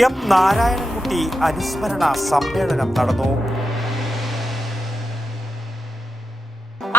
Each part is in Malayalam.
എം നാരായണൻകുട്ടി അനുസ്മരണ സമ്മേളനം നടന്നു.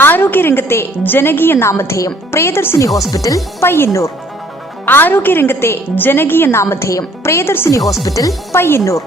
ആരോഗ്യരംഗത്തെ ജനകീയ നാമധേയം പ്രിയദർശിനി ഹോസ്പിറ്റൽ പയ്യന്നൂർ. ആരോഗ്യരംഗത്തെ ജനകീയ നാമധേയം പ്രിയദർശിനി ഹോസ്പിറ്റൽ പയ്യന്നൂർ.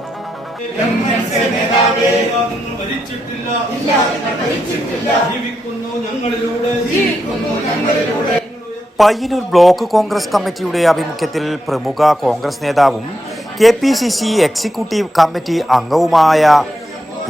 മരിച്ചിട്ടില്ല ജീവിക്കുന്നു ഞങ്ങളിലൂടെ പയ്യന്നൂർ ബ്ലോക്ക് കോൺഗ്രസ് കമ്മിറ്റിയുടെ ആഭിമുഖ്യത്തിൽ പ്രമുഖ കോൺഗ്രസ് നേതാവും K P C C executive committee അംഗവുമായ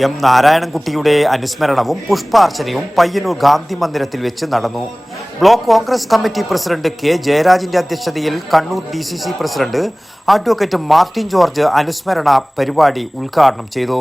എം നാരായണൻകുട്ടിയുടെ അനുസ്മരണവും പുഷ്പാർച്ചനയും പയ്യന്നൂർ ഗാന്ധി മന്ദിരത്തിൽ വെച്ച് നടന്നു. Block Congress committee president K ജയരാജിന്റെ അധ്യക്ഷതയിൽ Kannur D C C president advocate Martin George അനുസ്മരണ പരിപാടി ഉദ്ഘാടനം ചെയ്തു.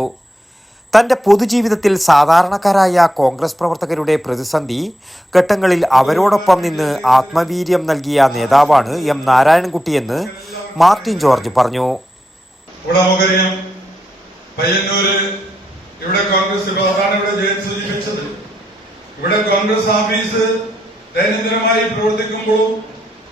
തന്റെ പൊതുജീവിതത്തിൽ സാധാരണക്കാരായ കോൺഗ്രസ് പ്രവർത്തകരുടെ പ്രതിസന്ധി ഘട്ടങ്ങളിൽ അവരോടൊപ്പം നിന്ന് ആത്മവീര്യം നൽകിയ നേതാവാണ് എം നാരായണൻകുട്ടിയെന്ന് മാർട്ടിൻ ജോർജ് പറഞ്ഞു. ഇവിടെ നമുക്കറിയാം പയ്യന്നൂര് ഇവിടെ കോൺഗ്രസ് അതാണ് ഇവിടെ ജയൻ സൂചിപ്പിച്ചത്. ഇവിടെ കോൺഗ്രസ് ഓഫീസ് ദൈനംദിനമായി പ്രവർത്തിക്കുമ്പോഴും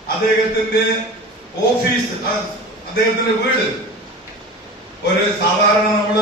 അദ്ദേഹത്തിന്റെ ഓഫീസ് അദ്ദേഹത്തിന്റെ വീട്. ഒരു സാധാരണ നമ്മൾ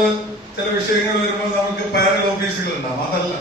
ചില വിഷയങ്ങൾ വരുമ്പോൾ നമുക്ക് പാരൽ ഓഫീസുകൾ ഉണ്ടാവും അതല്ല.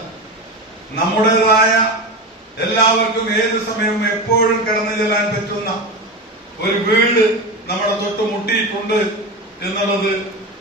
നമ്മുടേതായ എല്ലാവർക്കും ഏത് സമയവും എപ്പോഴും കടന്നു ചെല്ലാൻ പറ്റുന്ന ഒരു വീട് നമ്മളെ തൊട്ട് മുട്ടിയിട്ടുണ്ട്. എന്നുള്ളത്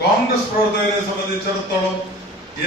കോൺഗ്രസ് പ്രവർത്തകരെ സംബന്ധിച്ചിടത്തോളം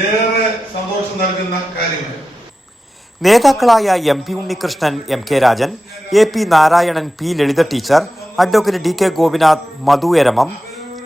ഏറെ സന്തോഷം നൽകുന്ന കാര്യമാണ്. നേതാക്കളായ M P Unnikrishnan M K Rajan A P Narayanan P Lalitha teacher advocate D K Gopinath Madhu Eramam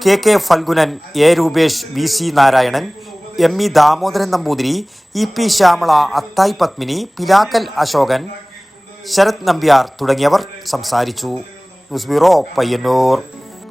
K K Phalgunan A Rupesh V C Narayanan M E Damodaran Namboothiri E P Shyamala Athayi Padmini Pilakkal Ashokan Sharath Nambiar തുടങ്ങിയവർ സംസാരിച്ചു. News bureau Payyanur.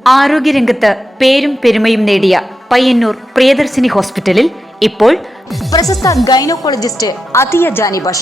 ആരോഗ്യരംഗത്ത് പേരും പെരുമയും നേടിയ പയ്യന്നൂർ പ്രിയദർശിനി ഹോസ്പിറ്റലിൽ ഇപ്പോൾ പ്രശസ്ത ഗൈനക്കോളജിസ്റ്റ് അതിയ ജാനി ബഷ